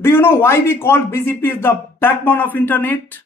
Do you know why we call BGP the backbone of internet?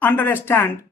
Understand,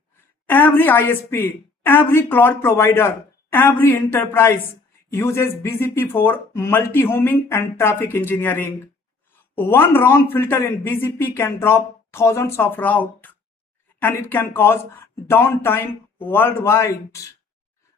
every ISP, every cloud provider, every enterprise uses BGP for multi-homing and traffic engineering. One wrong filter in BGP can drop thousands of route and it can cause downtime worldwide.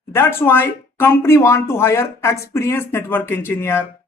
That's why company want to hire experienced network engineer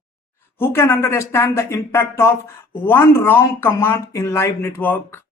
who can understand the impact of one wrong command in live network.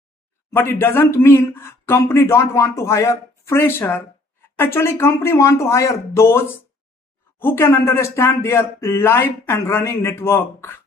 But it doesn't mean company don't want to hire fresher. Actually, company want to hire those who can understand their live and running network.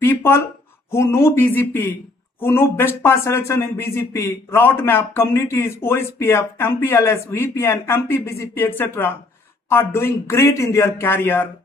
People who know BGP, who know best path selection in BGP, route map, communities, OSPF, MPLS, VPN, MPBGP, etc. are doing great in their career.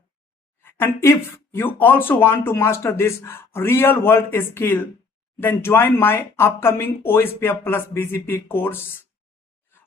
And if you also want to master this real world skill, then join my upcoming OSPF plus BGP course,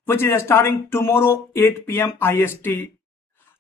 which is starting tomorrow 8 p.m. IST.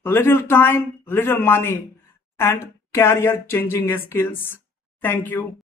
Little time, little money and career changing skills. Thank you.